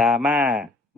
ดราม่า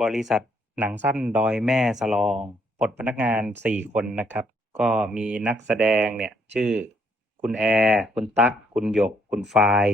บริษัทหนังสั้นดอยแม่สลองปลดพนักงาน 4 คนนะครับ ก็มีนักแสดงเนี่ยชื่อคุณแอร์คุณตั๊กคุณหยก คุณฟาย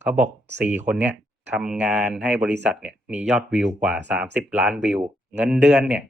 เขาบอก 4 คนเนี่ยทำงานให้บริษัทเนี่ยมียอดวิวกว่า 30 ล้านวิว เงินเดือนเนี่ย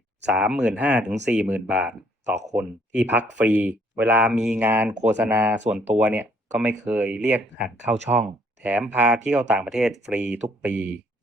35,000ถึง40,000บาทต่อคนที่พักฟรี เวลามีงานโฆษณาส่วนตัวเนี่ยก็ไม่เคยเรียกหักเข้าช่อง แถมพาเที่ยวต่างประเทศฟรีทุกปี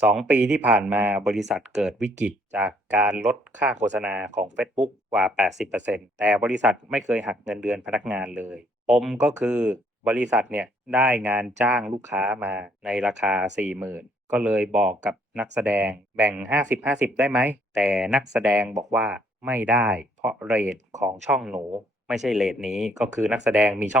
2ปีที่ผ่านมาบริษัทเกิดวิกฤตจากการลดค่าโฆษณาของ Facebook กว่า 80%แต่บริษัทไม่เคยหักเงินเดือนพนักงานเลย ปมก็คือบริษัทเนี่ยได้งานจ้างลูกค้ามาในราคา 40,000 ก็เลยบอกกับนักแสดงแบ่ง 50-50 ได้ไหม แต่นักแสดงบอกว่าไม่ได้เพราะเรทของช่องหนู ไม่ใช่เรทนี้ก็คือนักแสดงมีช่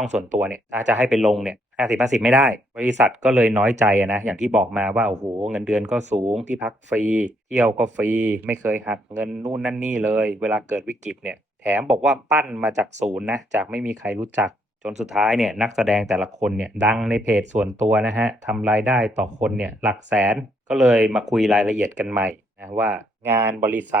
องส่วนตัวเนี่ยถ้าจะให้ไปลงเนี่ยห้าสิบห้าสิบไม่ได้ บริษัทก็เลยน้อยใจนะ อย่างที่บอกมาว่าโอ้โหเงินเดือนก็สูงที่พักฟรี เที่ยวก็ฟรี ไม่เคยหักเงินนู่นนั่นนี่เลย เวลาเกิดวิกฤตเนี่ยแถมบอกว่าปั้นมาจากศูนย์นะจากไม่มีใครรู้จักจนสุดท้ายเนี่ยนักแสดงแต่ละคนเนี่ยดังในเพจส่วนตัวนะฮะทำรายได้ต่อคนเนี่ยหลักแสนก็เลยมาคุยรายละเอียดกันใหม่นะว่างานบริษั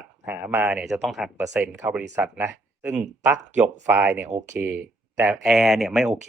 ทหามาเนี่ยจะต้องหักเปอร์เซ็นต์เข้าบริษัทนะ ซึ่งตักหยกไฟล์เนี่ยโอเค แต่แอร์เนี่ยไม่โอเค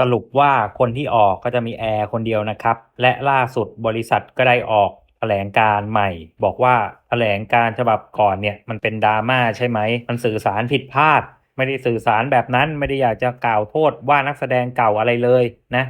สรุปว่าคนที่ออกก็จะมีแอร์คนเดียวนะครับ และล่าสุดบริษัทก็ได้ออกแถลงการใหม่ บอกว่าแถลงการฉบับก่อนเนี่ยมันเป็นดราม่าใช่ไหม มันสื่อสารผิดพลาด ไม่ได้สื่อสารแบบนั้นไม่ได้อยากจะกล่าวโทษว่านักแสดงเก่าอะไรเลยนะ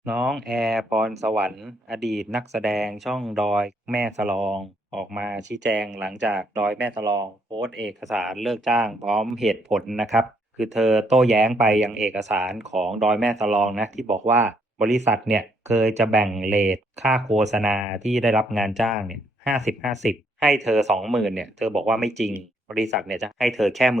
น้องแอร์พรสวรรค์ อดีตนักแสดงช่องดอยแม่สลอง ออกมาชี้แจงหลังจากดอยแม่สลองโพสต์เอกสารเลิกจ้างพร้อมเหตุผลนะครับ คือเธอโต้แย้งไปยังเอกสารของดอยแม่สลองนะที่บอกว่าบริษัทเนี่ยเคยจะแบ่งเลทค่าโฆษณาที่ได้รับงานจ้างเนี่ยห้าสิบห้าสิบให้เธอสองหมื่นเนี่ยเธอบอกว่าไม่จริง บริษัทเนี่ยจะให้เธอแค่ห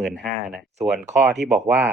มื่นห้านะส่วนข้อที่บอกว่า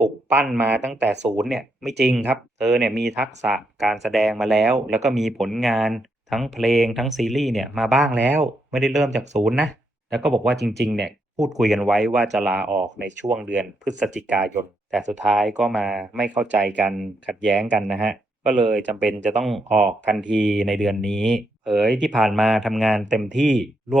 ปลุกปั้นมาตั้งแต่ศูนย์เนี่ยไม่จริงครับ เธอเนี่ยมีทักษะการแสดงมาแล้ว แล้วก็มีผลงาน ทั้งเพลงทั้งซีรีส์เนี่ยมาบ้างแล้วไม่ได้เริ่มจากศูนย์นะ แล้วก็บอกว่าจริงๆเนี่ยพูดคุยกันไว้ว่าจะลาออกในช่วงเดือนพฤศจิกายน แต่สุดท้ายก็มาไม่เข้าใจกันขัดแย้งกันนะฮะ ก็เลยจำเป็นจะต้องออกทันทีในเดือนนี้เผยที่ผ่านมาทำงานเต็มที่ล่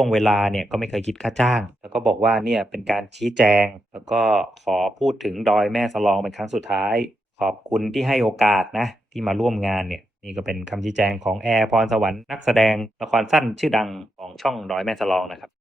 วงเวลาเนี่ยก็ไม่เคยคิดค่าจ้าง แล้วก็บอกว่าเนี่ยเป็นการชี้แจง แล้วก็ขอพูดถึงดอยแม่สลองเป็นครั้งสุดท้าย ขอบคุณที่ให้โอกาสนะที่มาร่วมงานเนี่ย นี่ก็เป็นคำชี้แจงของแอร์พรสวรรค์นักแสดงละครสั้นชื่อดังของช่องร้อยแม่สลองนะครับ